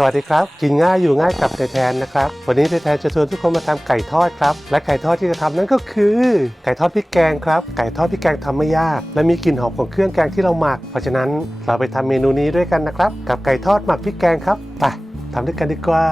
สวัสดีครับ กินง่ายอยู่ง่ายกับไทยแทนนะครับ วันนี้ไทยแทนจะชวนทุกคนมาทำไก่ทอดครับ และไก่ทอดที่จะทำนั่นก็คือ ไก่ทอดพริกแกงครับ ไก่ทอดพริกแกงทำไม่ยาก และมีกลิ่นหอมของเครื่องแกงที่เราหมัก เพราะฉะนั้นเราไปทำเมนูนี้ด้วยกันนะครับ กับไก่ทอดหมักพริกแกงครับ ไปทำด้วยกันดีกว่า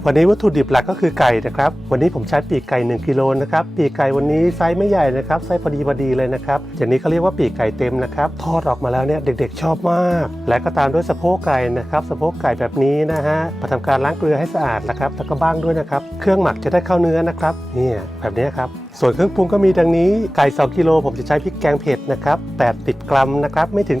วันนี้วัตถุดิบหลักก็คือไก่นะครับ วันนี้ผมใช้ปีกไก่1กิโลนะครับ ปีกไก่วันนี้ไซส์ไม่ใหญ่นะครับ ไซส์พอดีพอดีเลยนะครับ อย่างนี้เขาเรียกว่าปีกไก่เต็มนะครับ ทอดออกมาแล้วเนี่ยเด็กๆ ชอบมาก และก็ตามด้วยสะโพกไก่นะครับสะโพกไก่แบบนี้นะฮะมาทำการล้างเกลือให้สะอาดนะครับ แล้วก็บ้างด้วยนะครับ เครื่องหมักจะได้เข้าเนื้อนะครับ เนี่ยแบบนี้ครับส่วนเครื่องปรุงก็มีดังนี้ไก่2กิโลผมจะใช้พริกแกงเผ็ดนะครับ80 กรัมนะครับไม่ถึง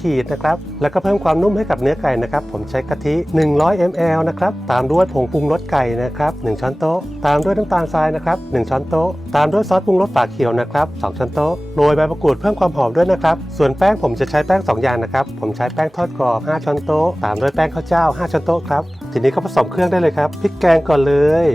ขีดนะครับแล้วก็เพิ่มความนุ่มให้กับเนื้อไก่นะครับผมใช้กะทิ 100 ml นะครับตามด้วยผงปรุงรสไก่นะครับ1ช้อนโต๊ะ ตามด้วยน้ำตาลทรายนะครับ1ช้อนโต๊ะ ตามด้วยซอสปรุงรสฝาเขียวนะครับ2ช้อนโต๊ะโรยใบมะกรูดเพิ่มความหอมด้วยนะครับส่วนแป้งผมจะใช้แป้ง 2 อย่างนะครับผมใช้แป้งทอดกรอบ5ช้อนโต๊ะตามด้วยแป้งข้าวเจ้า 5ช้อนโต๊ะครับทีนี้ก็ผสมเครื่องได้เลยครับพริกแกงก่อนเลย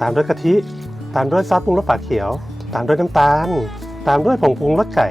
ตามด้วยกะทิ ตามด้วยซอสปรุงรสฝาเขียว ตามด้วยน้ำตาล ตามด้วยผงปรุงรสไก่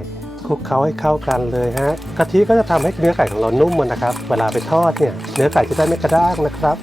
คลุกเคล้าให้เข้ากันเลยฮะกะทิก็จะทำให้เนื้อไก่ของเรานุ่มนะครับ เวลาไปทอดเนี่ยเนื้อไก่จะได้ไม่กระด้างนะครับ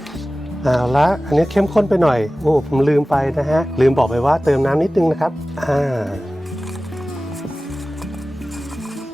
เอาละอันนี้เข้มข้นไปหน่อยโอ้ผมลืมไปนะฮะลืมบอกไปว่าเติมน้ำนิดนึงนะครับอ่า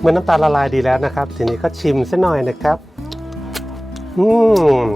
เมื่อน้ำตาลละลายดีแล้วนะครับ ทีนี้ก็ชิมซะหน่อยนะครับอืม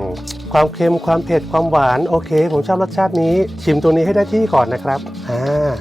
ความเค็มความเผ็ดความหวานโอเค ผมชอบรสชาตินี้ ชิมตัวนี้ให้ได้ที่ก่อนนะครับอ่า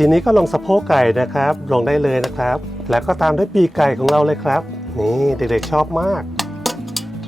ทีนี้ก็ลงสะโพกไก่นะครับ ลงได้เลยนะครับ แล้วก็ตามด้วยปีกไก่ของเราเลยครับ นี่เด็กๆชอบมาก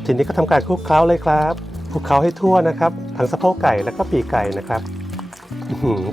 ทีนี้ก็ทำการคลุกเคล้าเลยครับคลุกเคล้าให้ทั่วนะครับ ทั้งสะโพกไก่แล้วก็ปีกไก่นะครับ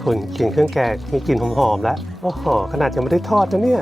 คุณกลิ่นเครื่องแกงมีกลิ่นหอมๆแล้วโอ้โหขนาดยังไม่ได้ทอดนะเนี่ย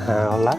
เอาละ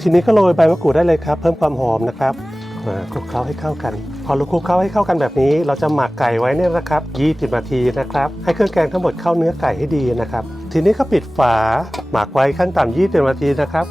ทีนี้ก็โรยใบมะกรูดได้เลยครับ เพิ่มความหอมนะครับคลุกเคล้าให้เข้ากัน พอเราคลุกเคล้าให้เข้ากันแบบนี้ เราจะหมักไก่ไว้เนี่ยนะครับ 20 นาทีนะครับ ให้เครื่องแกงทั้งหมดเข้าเนื้อไก่ให้ดีนะครับ ทีนี้ก็ปิดฝาหมักไว้ขั้นต่ำ20นาทีนะครับ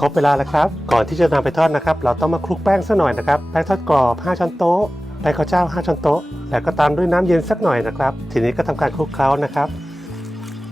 ครบเวลาแล้วครับ ก่อนที่จะนำไปทอดนะครับ เราต้องมาคลุกแป้งสักหน่อยนะครับ แป้งทอดกรอบ 5ช้อนโต๊ะ แป้งข้าวเจ้า 5ช้อนโต๊ะ แล้วก็ตามด้วยน้ำเย็นสักหน่อยนะครับ ทีนี้ก็ทำการคลุกเคล้านะครับ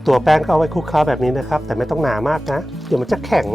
ตัวแป้งก็เอาไว้คลุกเคล้าแบบนี้นะครับ แต่ไม่ต้องหนามากนะ เดี๋ยวมันจะแข็ง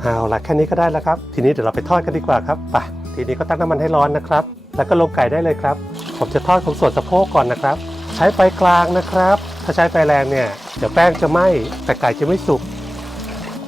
เอาละแค่นี้ก็ได้แล้วครับ ทีนี้เดี๋ยวเราไปทอดกันดีกว่าครับ ไป ทีนี้ก็ตั้งน้ำมันให้ร้อนนะครับ แล้วก็ลงไก่ได้เลยครับ ผมจะทอดของส่วนสะโพกก่อนนะครับ ใช้ไฟกลางนะครับ ถ้าใช้ไฟแรงเนี่ยเดี๋ยวแป้งจะไหม้แต่ไก่จะไม่สุก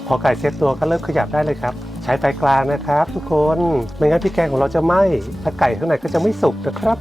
พอไก่เซตตัวก็เริ่มขยับได้เลยครับใช้ไฟกลางนะครับ ทุกคนไม่งั้นพริกแกงของเราจะไหม้และไก่ข้างในก็จะไม่สุกนะครับ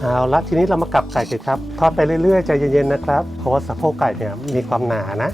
เอาละทีนี้เรามากลับไก่กันครับทอดไปเรื่อยๆใจเย็นๆนะครับเพราะว่าสะโพกไก่เนี่ยมีความหนานะ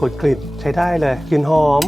คุณกลิ่นใช้ได้เลยกลิ่นหอม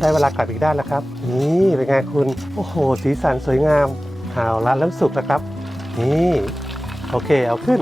ได้เวลากลับอีกด้านแล้วครับ นี่เป็นไงคุณโอ้โห สีสันสวยงามเอาละเริ่มสุกแล้วครับ นี่ โอเค เอาขึ้น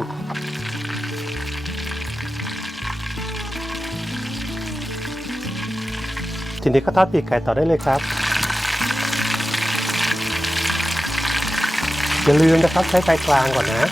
ทีนี้ก็ทอดปีกไก่ต่อได้เลยครับ อย่าลืมนะครับใช้ไฟกลางก่อนนะ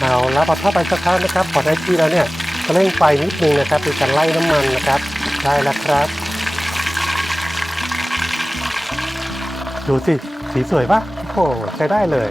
เอาแล้วพอทอดไปสักพักนะครับพอได้ที่แล้วเนี่ยก็เร่งไฟนิดนึงนะครับเป็นการไล่น้ำมันนะครับ ได้แล้วครับ ดูสิสีสวยปะโอ้ใช้ได้เลย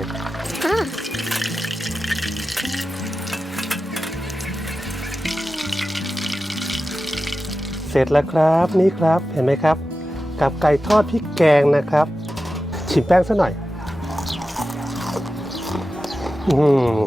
เสร็จแล้วครับนี่ครับเห็นไหมครับ กับไก่ทอดพริกแกงนะครับ ชิมแป้งซะหน่อย อือ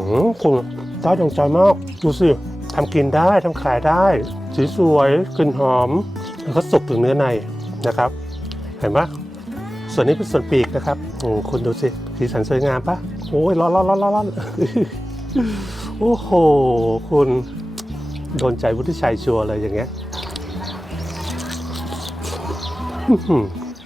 หือคุณได้ดงใจมากดูสิทำกินได้ทำขายได้ สีสวยกลิ่นหอม แล้วก็สุกถึงเนื้อในนะครับ เห็นปะส่วนนี้เป็นส่วนปีกนะครับอืมคุณดูสิสีสันสวยงามปะโอ้ยร้อนร้อนร้อนร้อนโอ้โห คุณโดนใจวุฒิชัยชัวร์เลยอย่างเงี้ย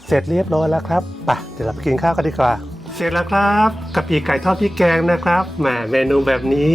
เสร็จเรียบร้อยแล้วครับไปเดี๋ยวเราไปกินข้าวกันดีกว่า เสร็จแล้วครับกับปีกไก่ทอดพริกแกงนะครับแหมเมนูแบบนี้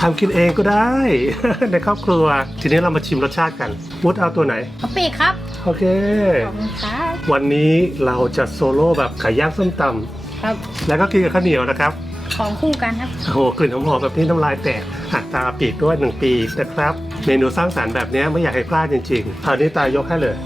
ทำกินเองก็ได้ ในครอบครัว ทีนี้เรามาชิมรสชาติกันวุฒเอาตัวไหน กะปิครับโอเค ขอบคุณครับวันนี้เราจะโซโล่แบบไก่ย่างส้มตครับำแล้วก็กินกับข้าวเหนียวนะครับ ของคู่กันครับ โอ้โหกลิ่นหอมๆแบบนี้น้ำลายแตกหักตาปีกด้วยหนึ่งปีกนะครับ เมนูสร้างสรรค์แบบนี้ไม่อยากให้พลาดจริงๆคราวนี้ตายยกให้เลย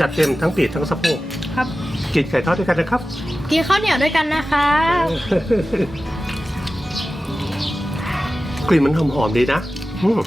จัดเต็มทั้งปีกทั้งสะโพกครับ กินไก่ทอดด้วยกันนะครับ กินข้าวเหนียวด้วยกันนะครับกลิ่นมันหอมๆดีนะอืม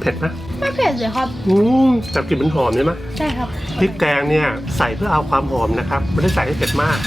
เผ็ดไหมไม่เผ็ดเลยครับอืมแต่กลิ่นมันหอมใช่ไหมใช่ครับพริกแกงเนี่ยใส่เพื่อเอาความหอมนะครับไม่ได้ใส่ให้เผ็ดมาก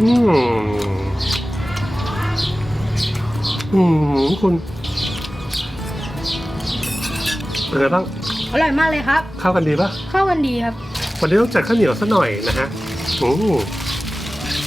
อืมอืมคุณ เป็นไงบ้างอร่อยมากเลยครับ เข้ากันดีปะเข้ากันดีครับ วันนี้ต้องจัดข้าวเหนียวซะหน่อยนะฮะอืม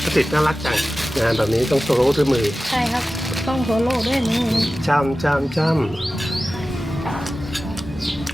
กระติดน่ารักจังงานแบบนี้ต้องโซโล่ด้วยมือใช่ครับ ต้องโซโล่ด้วยนี่จำจำจำ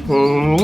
อื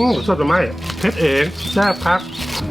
มสดหรือไม่เพชรเองแซ่บครับ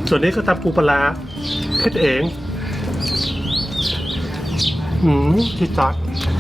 ส่วนนี้ก็ตำปูปลาร้าเพชรเองอืมที่จอด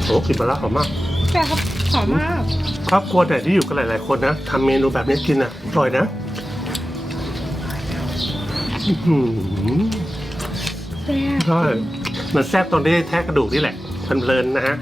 โอ้กลินปลาร้าหอมมากใช่ครับ หอมมาก ครอบครัวไหนที่อยู่กันหลาย ๆ คนนะทำเมนูแบบนี้กินอะอร่อยนะอื้อหือแซ่บใช่มันแซ่บตอนที่แทะกระดูกนี่แหละเพลินๆนะฮะ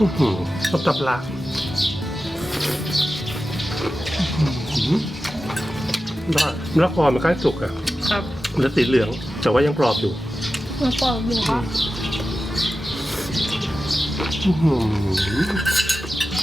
อื้อหือต้มตำลาอื้อหือได้มะละกอมันใกล้สุกอะครับ แล้วสีเหลืองแต่ว่ายังกรอบอยู่ มันกรอบอยู่ครับอื้อหือ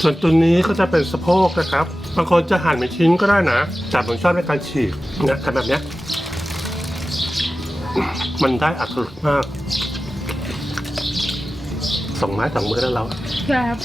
ส่วนตัวนี้ก็จะเป็นสะโพกนะครับ บางคนจะหั่นเป็นชิ้นก็ได้นะแต่ผมชอบในการฉีกนะทำแบบเนี้ย มันได้อัตรสมากสองไม้สองมือแล้วเราใช่ครับ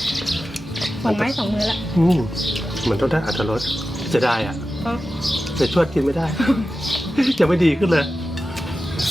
สองไม้สองมือละอืมมันต้องได้อัตรสจะได้อะครับแต่ชวดกินไม่ได้ จะไม่ดีขึ้นเลย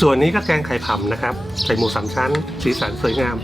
ส่วนนี้ก็แกงไข่ผำนะครับ ไข่หมูสามชั้น สีสันสวยงาม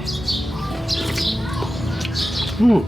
อืม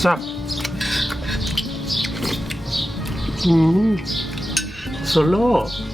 แซับอืมโซโล่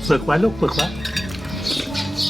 ฝึกไว้ลูกฝึกไว้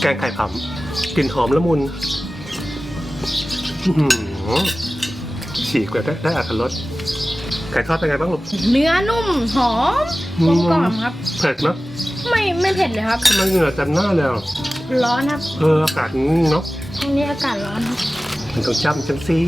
แกงไข่ผำกลิ่นหอมละมุนอื้อหือฉีกแบบได้ได้อัตรสไก่ทอดเป็นไงบ้างลูกเนื้อนุ่มหอมกลมกล่อมครับ เผ็ดเนอะไม่ไม่เผ็ดเลยครับ ทำไมเหงื่อเต็มหน้าเลยอะร้อนครับ เอออากาศนี่เนาะช่วงนี้อากาศร้อนครับ มันต้องจำจังสิ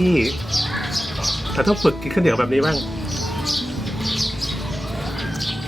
แต่ต้องฝึกกินข้าวเหนียวแบบนี้บ้าง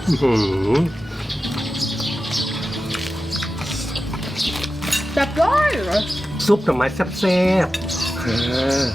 อื้อหือจับร้อยเลยซุปหน่อไม้แซ่บๆอ่า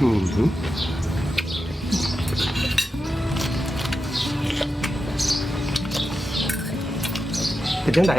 อื้อหือเป็นยังไง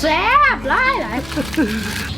แซ่บหลายหลาย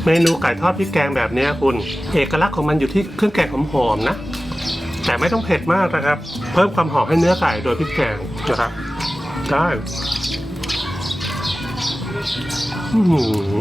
เมนูไก่ทอดพริกแกงแบบเนี้ยคุณ เอกลักษณ์ของมันอยู่ที่เครื่องแกงหอมๆนะ แต่ไม่ต้องเผ็ดมากนะครับ เพิ่มความหอมให้เนื้อไก่โดยพริกแกงนะครับได้อือหือ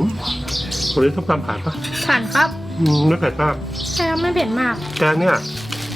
วันนี้ต้องตำผ่านปะผ่านครับอืมไม่เผ็ดมากใช่ครับไม่เผ็ดมาก แกงเนี่ย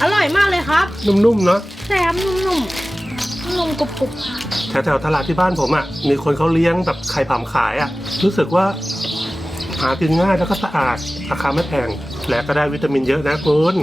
อร่อยมากเลยครับ นุ่มๆเนาะใช่ครับนุ่มๆนุ่มกรุบกรุบ แถวๆตลาดที่บ้านผมอะมีคนเขาเลี้ยงแบบไข่ผำขายอะ รู้สึกว่าหากินง่ายแล้วก็สะอาดราคาไม่แพง และก็ได้วิตามินเยอะนะคุณ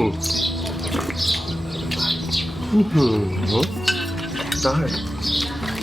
ได้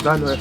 ได้เลย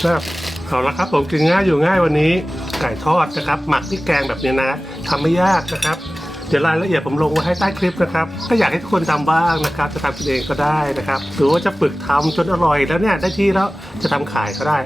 แซ่บเอาละครับผมกินง่ายอยู่ง่ายวันนี้ไก่ทอดนะครับ หมักพริกแกงแบบนี้นะทำไม่ยากนะครับ เดี๋ยวรายละเอียดผมลงไว้ให้ใต้คลิปนะครับ ก็อยากให้ทุกคนทำบ้างนะครับ จะทำกินเองก็ได้นะครับ หรือว่าจะฝึกทำจนอร่อยแล้วเนี่ยได้ที่แล้วจะทำขายก็ได้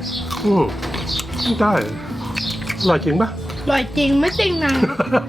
อืมได้อร่อยจริงปะอร่อยจริงไม่จริงนะครับ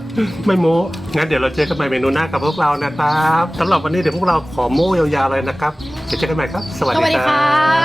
ไม่โม้ งั้นเดี๋ยวเราเจอกันใหม่เมนูหน้ากับพวกเรานะครับสำหรับวันนี้เดี๋ยวพวกเราขอโม้ยาวๆเลยนะครับเดี๋ยวเจอกันใหม่ครับ สวัสสดีวัสดีคครั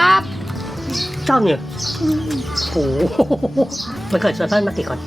รับบเจ้าเนี่ยโอ้โหมันเกิดชวนเพื่อนมากี่คน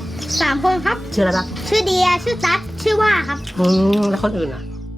สามคนครับ ชื่ออะไรบ้างชื่อเดีย ชื่อตั๊ด ชื่อว่าครับ อืมแล้วคนอื่นอะ